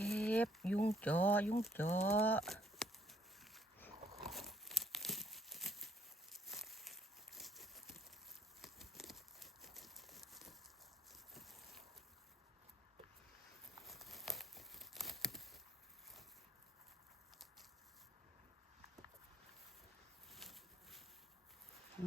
ก็บยุงจอยุงจอ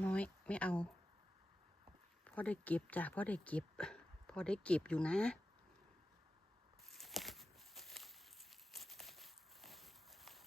น้อยไม่เอาพ่อได้เก็บจ้ะพ่อได้เก็บพ่อได้เก็บอยู่นะ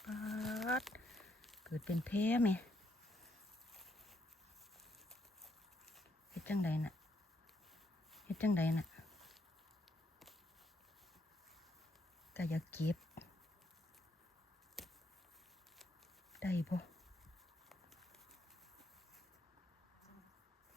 ปาดเกิดเป็นแพ้ไหมเฮ็ดจังใดน่ะเฮ็ดจังใดน่ะก็อยากเก็บ ได้ปะ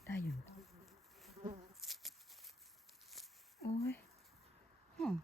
ได้อยู่ โอ้ยอืม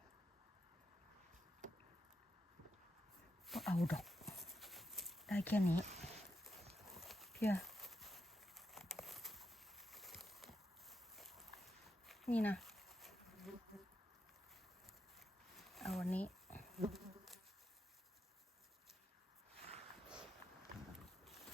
ก็เอาดอก ได้ แค่นี้เพี่อนี่นะ เอาวันนี้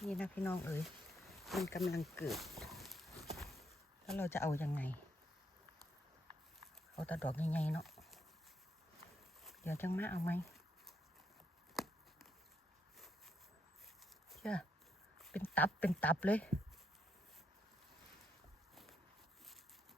นี่นะพี่น้องเอ๋ย มันกำลังเกิด แล้วเราจะเอายังไง เอาแต่ดอกใหญ่ๆเนาะ เดี๋ยวจังมาเอาไหม เชื่อเป็นตับเป็นตับเลย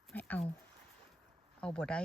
ไม่เอา เอาบ่ได้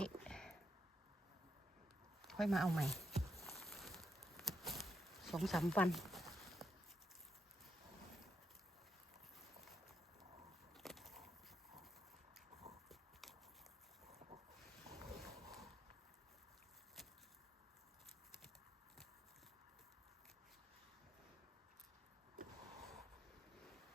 ค่อยมาเอาใหม่สองสามวัน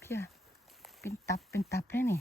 เพี่ย เป็นตับเป็นตับเลยนี่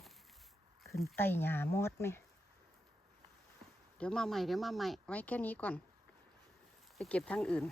ขึ้นไตหยามอดไหม เดี๋ยวมาใหม่เดี๋ยวมาใหม่ ไว้แค่นี้ก่อน ไปเก็บทางอื่น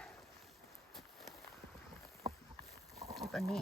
เก็บอันนี้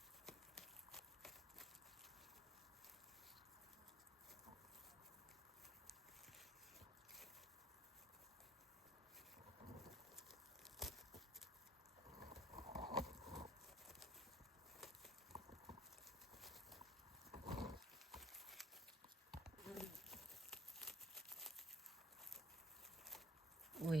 อุ้ย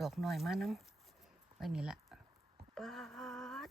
ดอกหน่อยมาน้ำไปนี่ละปาด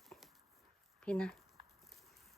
พี่นะ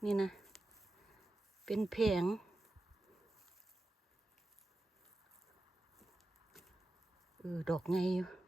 นี่นะ เป็นแผงเออดอกไงอยู่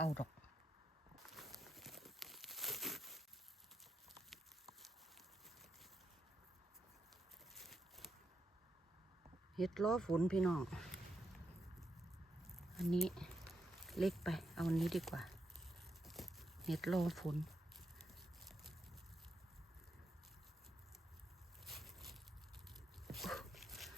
เอาดอกเห็ดล้อฝนพี่น้อง อันนี้เล็กไป เอาอันนี้ดีกว่า เห็ดล้อฝน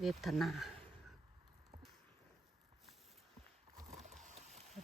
เวทนา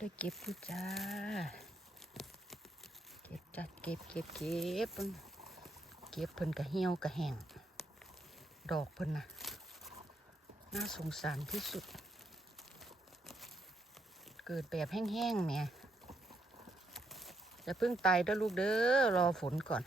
ได้เก็บอยู่จ้า เก็บจ้าเก็บเก็บเก็บเพิ่นเก็บเพิ่นกระเหี่ยวกะแห้งดอกเพิ่นน่ะน่าสงสารที่สุด เกิดแบบแห้งๆเนี่ยอย่าเพิ่งตายด้อลูกเด้อรอฝนก่อน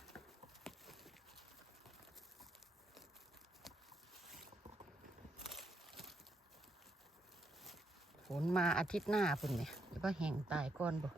ทิตย์หน้าพุ่นเนี่ยจะว่าแห้งตายก้อนบ่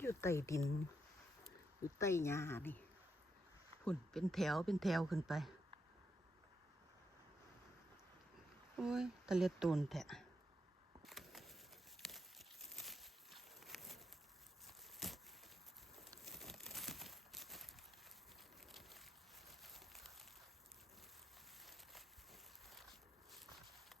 อยู่ใต้ดิน อยู่ใต้หญ้านี่พุ่นเป็นแถวเป็นแถวขึ้นไป โอ้ยตะเลียตูนแทะ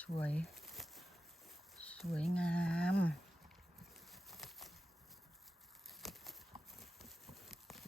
สวย สวยงาม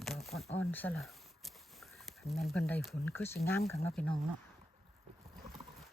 ดอกอ่อนๆซะละหันแมนเพิ่นได้ฝนคือสิงามข้างเนาะพี่น้องเนาะ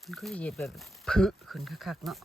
มันคือสิเฮ็ดแบบผึขึ้นคักๆเนาะ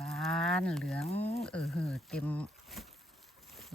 บานเหลือง เออเหือเต็ม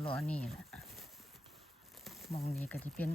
ล้อนี่แหละมองนี้ก็จะเป็น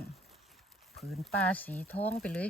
ผืนป่าสีทองไปเลย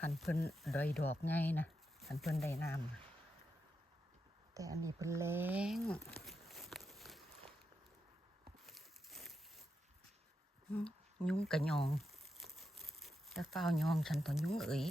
หันเพิ่นดอยดอกไงนะหันเพิ่นได้น้ำแต่อันนี้เพิ่นแรงยุงกระยองแล้วเฝ้ายองฉันตอนยุงเอ๋ย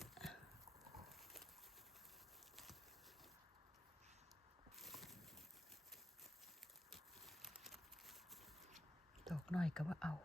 ดอกน้อยก็ว่าเอา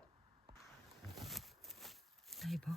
ได้บ่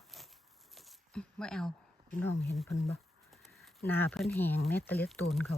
ไม่เอาพี่น้องเห็นเพิ่นบ่หนาเพิ่นแหงแน่ตะเลียตูนเขา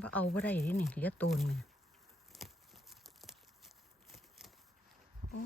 บ่เอาบ่ได้เดินี่เลียตูนแม่โอ้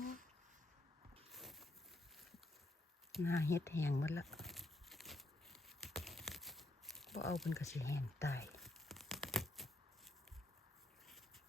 หนาเฮ็ดแหงหมดละบ่เอาเพิ่นก็สิแหงตาย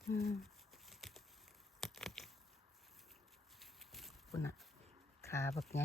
อืมคุณน่ะ ขาแบบไง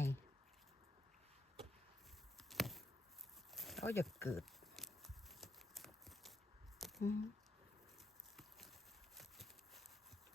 เขาจะเกิด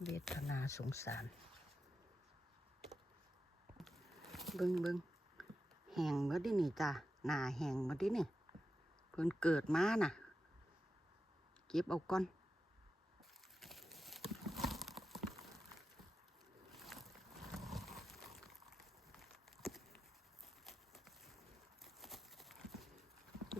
เวทนาสงสาร เบิงเบิงแหงเมื่อดินี่จ้ะหนาแหงเมื่อดินี่เพิ่นเกิดมาน่ะ เก็บเอาก่อน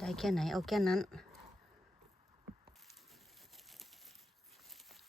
ได้แค่ไหนเอาแค่นั้น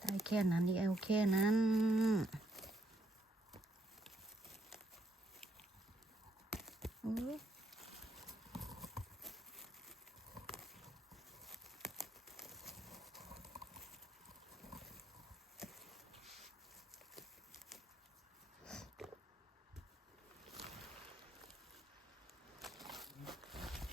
ได้แค่นั้นนี่เอาแค่นั้นโอ้ย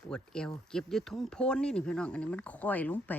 ป วดเอวเก็บอยู่ทงโพนนี่นี่พี่น้อง อันนี้มันค่อยลงไป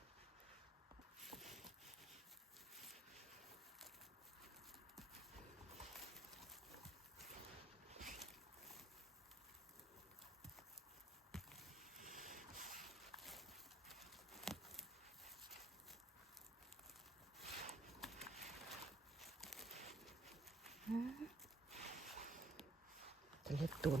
จะเล็ดตูน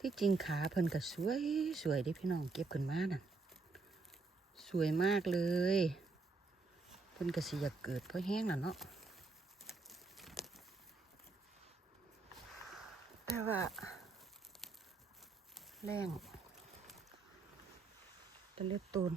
ที่จริงขาเพิ่นก็สวยสวยด้พี่น้องเก็บขึ้นมานั่นสวยมากเลยเพิ่นก็สิอยากเกิดเพราะแห้งน่ะเนาะแต่ว่าแรงจะเล็ดตูน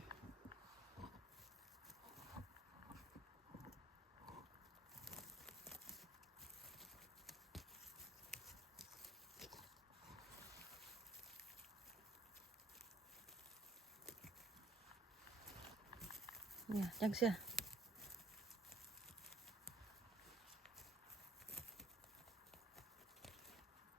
เนี่ยจังเสีย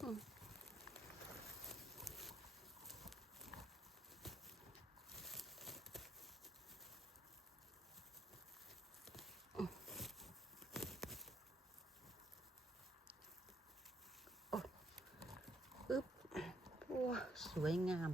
อืมอึ๊บโอ้ สวยงาม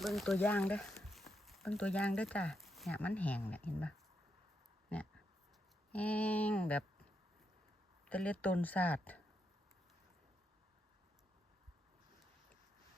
เบิ้งตัวย่างเด้อเบิ้งตัวย่างเด้อจ้ะเนี่ยมันแห้งเนี่ยเห็นปะเนี่ยแห้งแบบตะเลตนศาสตร์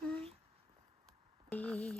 อืมดี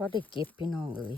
พอได้เก็บพี่น้องเอ๋ย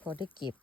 พอได้เก็บ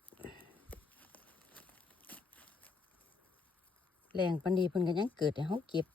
แรงปันดีเพิ่นก็ยังเกิดให้เฮาเก็บ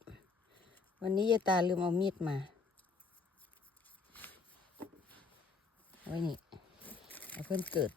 วันนี้ยายตาลืมเอามีดมาไว้นี่เพิ่นเกิด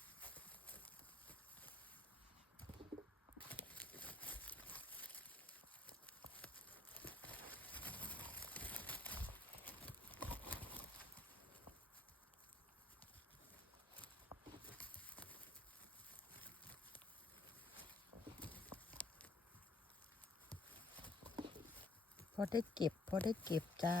พอได้เก็บ พอได้เก็บจ้า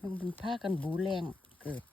มันเป็นผ้ากันบูแรงเกิด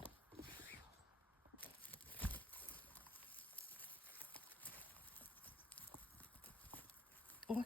โอ้ย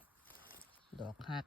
ดอกหัก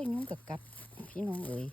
ยยุ่งกับกัด พี่น้องเอ๋ย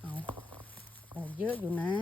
เอาออกเยอะอยู่นะ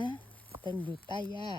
เต็มอยู่ใต้หญ้า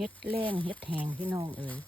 เฮ็ดแรงเฮ็ดแหงพี่น้องเอ๋ย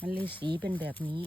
มันเลยสีเป็นแบบนี้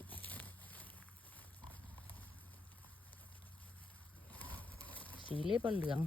สีเล็บเหลือง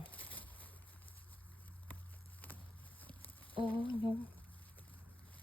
โอ้ยง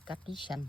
กัดดิฉัน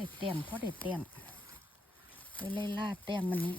ได้เต็มพอได้เต็มไปไล่ล่าเต็มมันนี้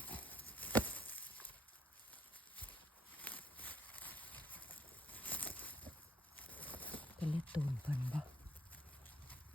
เป็นเลือดตูนเพิ่นบ่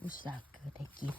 อุตส่าห์เกิดให้กิน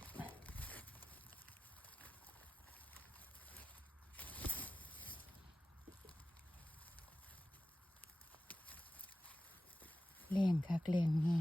เลี้ยงคักเลี้ยงแง่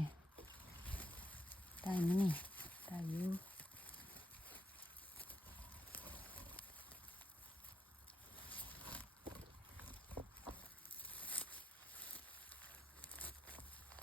ได้มั้ยนี่ได้อยู่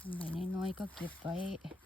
อัน ไหนน้อยๆก็เ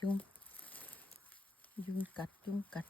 ยุง ยุงกัด ยุงกัด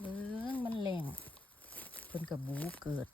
เบื้องมันแรงเป็นกับบูเกิด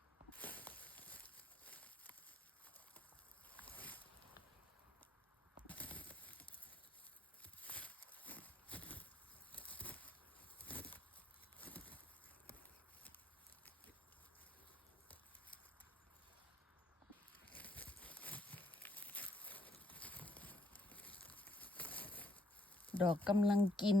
ดอกกำลังกิน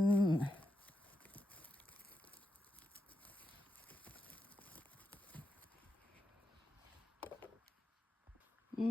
อื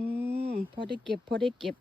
ม พอได้เก็บ พอได้เก็บ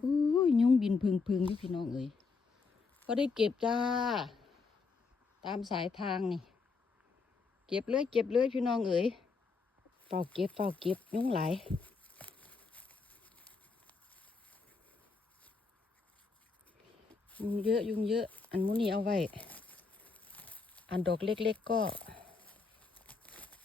อู้ยยุงบินพึงพึงอยู่พี่น้องเอ้ยพอได้เก็บจ้า ตามสายทางนี่ เก็บเลยเก็บเลยพี่น้องเอ้ยเฝ้าเก็บเฝ้าเก็บยุงหล ยุงเยอะยุงเยอะ อันมุนี่เอาไว้ อันดอกเล็กๆก็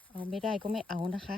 เอาไม่ได้ก็ไม่เอานะคะ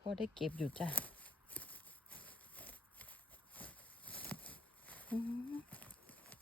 พอได้เก็บอยู่จ้ะ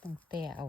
ต้องแต่เอา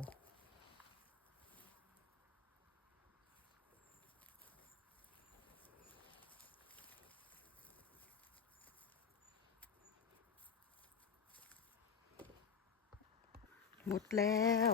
หมดแล้ว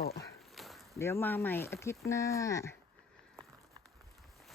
เดี๋ยวมาใหม่อาทิตย์หน้า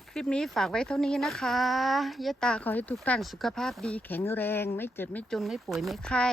คลิปนี้ฝากไว้เท่านี้นะคะยะตาขอให้ทุกท่านสุขภาพดีแข็งแรง ไม่เจ็บไม่จนไม่ป่วยไม่ไข้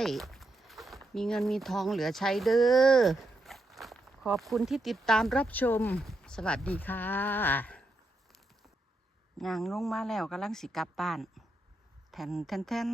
มีเงินมีทองเหลือใช้เด้อ ขอบคุณที่ติดตามรับชม สวัสดีค่ะยางลงมาแล้วกำลังสิกลับบ้าน แทนแทนแทน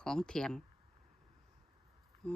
ของเถียม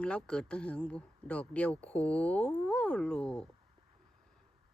เราเกิดตะเหิงบุดอกเดียวโคล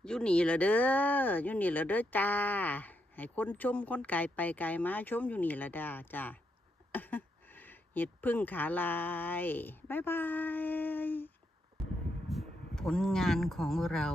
อยู่นี่ละเด้ออยู่นี่ละเด้อจ้า ให้คนชมคนไกลไปไกลมาชมอยู่นี่ละดาจ้าเห็ดพึ่งขาลายบายบาย ผลงานของเรา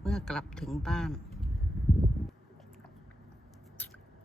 เมื่อกลับถึงบ้าน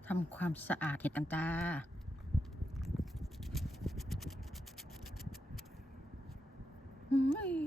ทำความสะอาดเห็ดกันตา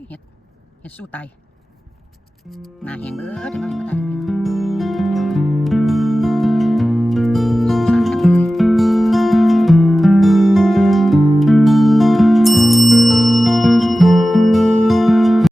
เห็ด เห็ดสู้ตายหน้าแห้งเบิดเดี๋ยวมาเห็นมาตาย